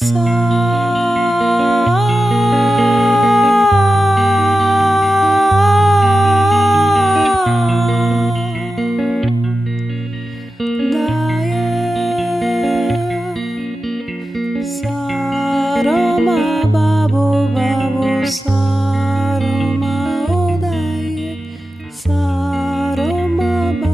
So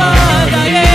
Gregine, Gine,